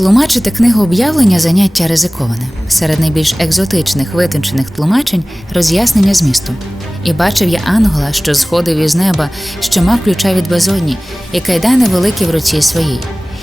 Тлумачити книгу об'явлення заняття ризиковане. Серед найбільш екзотичних витончених тлумачень роз'яснення змісту. І бачив я ангела, що сходив із неба, що мав ключа від безодні, і кайдани великі в руці своїй.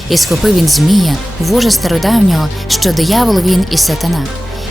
І схопив він змія, вужа стародавнього, що диявол він і сатана,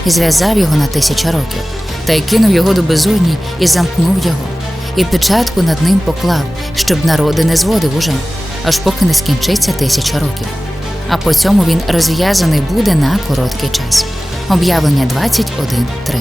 і зв'язав його на тисяча років, та й кинув його до безодні і замкнув його, і печатку над ним поклав, щоб народи не зводив уже, аж поки не скінчиться тисяча років а по цьому він розв'язаний буде на короткий час. Об'явлення 21.3.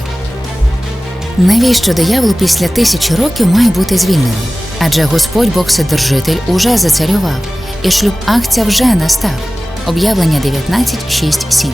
Навіщо диявол після тисячі років має бути звільнений? Адже Господь Бог Вседержитель уже зацарював, і шлюб акція вже настав. Об'явлення 19.6.7.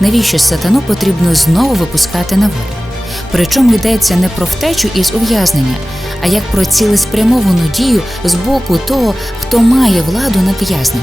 Навіщо сатану потрібно знову випускати на волю? Причому йдеться не про втечу із ув'язнення, а як про цілеспрямовану дію з боку того, хто має владу над в'язнем.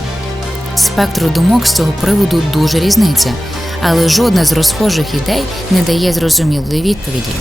Спектру думок з цього приводу дуже різниця, але жодна з розхожих ідей не дає зрозумілої відповіді.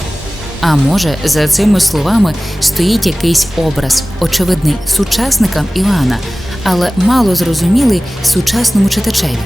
А може, за цими словами стоїть якийсь образ, очевидний сучасникам Іоанна, але мало зрозумілий сучасному читачеві.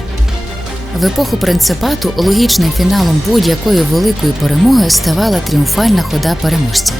В епоху принципату логічним фіналом будь-якої великої перемоги ставала тріумфальна хода переможця.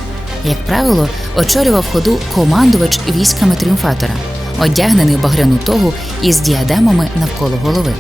Як правило, очолював ходу командувач військами тріумфатора одягнений в багряну тогу із діадемами навколо голови.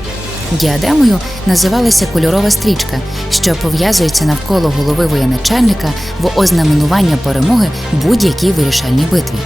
Діадемою називалася кольорова стрічка, що пов'язується навколо голови воєначальника в ознаменування перемоги будь-якій вирішальній битві.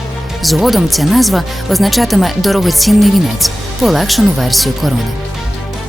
Згодом ця назва означатиме дорогоцінний вінець, полегшену версію корони.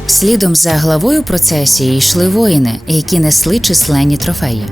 Слідом за главою процесії йшли воїни, які несли численні трофеї.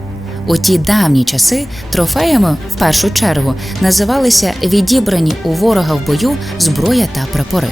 У ті давні часи трофеями в першу чергу називалися відібрані у ворога в бою зброя та прапори.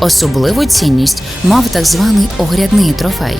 Особливу цінність мав так званий огрядний трофей,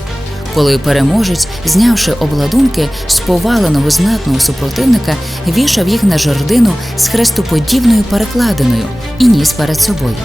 коли переможець, знявши обладунки з поваленого знатного супротивника, вішав їх на жердину з хрестоподібною перекладиною і ніс перед собою.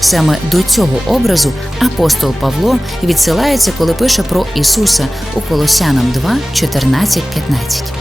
Саме до цього образу апостол Павло відсилається, коли пише про Ісуса у Колосянам 2, 14, 15.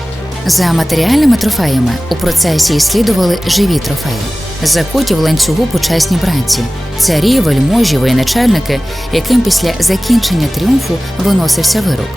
За матеріальними трофеями у процесі слідували живі трофеї, закуті в ланцюгу почесні бранці, царі, вельможі, воєначальники, яким після закінчення тріумфу виносився вирок,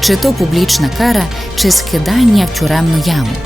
чи то публічна кара, чи скидання в тюремну яму.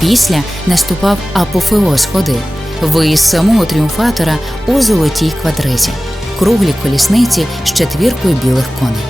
Після наступав апофеоз ходи виїзд самого тріумфатора у золотій квадризі, круглі колісниці з четвіркою білих коней.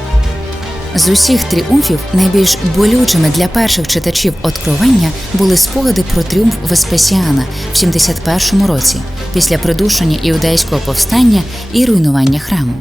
З усіх тріумфів найбільш болючими для перших читачів откровення були спогади про тріумф Веспесіана в 71-му році після придушення іудейського повстання і руйнування храму.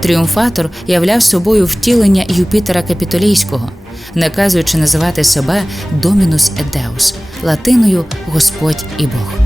Тріумфатор являв собою втілення Юпітера Капітолійського, наказуючи називати себе Домінус Едеус латиною Господь і Бог.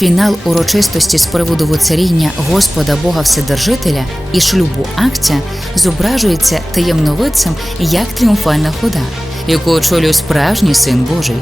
Фінал урочистості з приводу воцаріння Господа Бога Вседержителя і шлюбу акція зображується таємновидцем як тріумфальна хода, яку очолює справжній син Божий.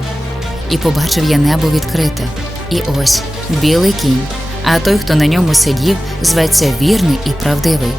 І побачив я небо відкрите, і ось білий кінь. А той, хто на ньому сидів, зветься вірний і правдивий.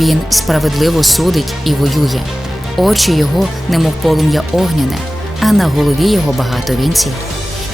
Він справедливо судить і воює. Очі його, немов полум'я огняне, а на голові його багато вінців.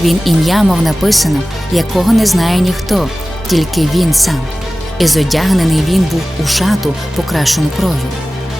Він ім'я мав написано, якого не знає ніхто, тільки він сам. І зодягнений він був у шату, покрашену кров'ю,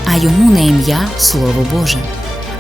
а йому на ім'я Слово Боже.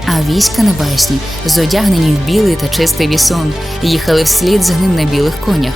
А війська небесні, зодягнені в білий та чистий вісон, їхали вслід за ним на білих конях.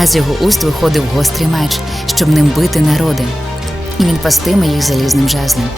А з його уст виходив гострий меч, щоб ним бити народи, і він пастиме їх залізним жезлом.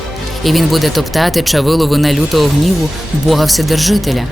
І він буде топтати чавилову на лютого гніву Бога Вседержителя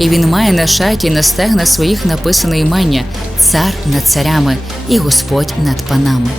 і він має на шаті на стегна своїх написане імення Цар над царями і Господь над панами.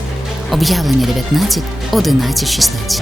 Об'явлення 19, 11, 16.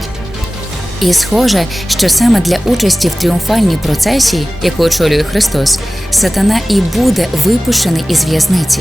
І схоже, що саме для участі в тріумфальній процесії, яку очолює Христос, сатана і буде випущений із в'язниці,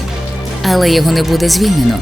але його не буде звільнено.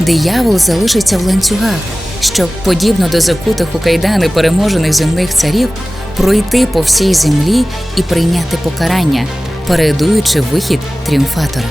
Диявол залишиться в ланцюгах, щоб, подібно до закутих у кайдани переможених земних царів, пройти по всій землі і прийняти покарання, передуючи вихід тріумфатора.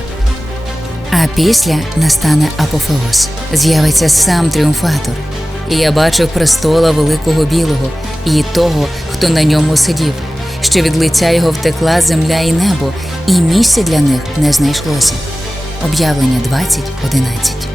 А після настане апофеоз, з'явиться сам тріумфатор, і я бачив престола великого білого і того, хто на ньому сидів, що від лиця його втекла земля і небо, і місця для них не знайшлося. Об'явлення 20.11.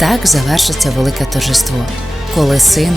Так завершиться велике торжество коли син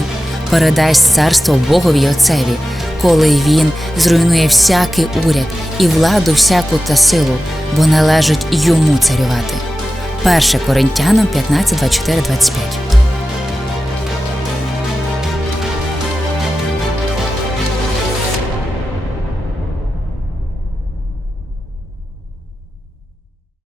передасть царство Богові Отцеві, коли він зруйнує всякий уряд і владу всяку та силу, бо належить йому царювати. 1 Коринтянам 15, 24, 25